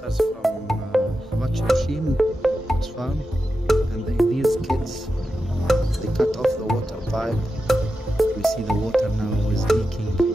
That's from uh, Khabat it's farm. And the, these kids, they cut off the water pipe. We see the water now is leaking.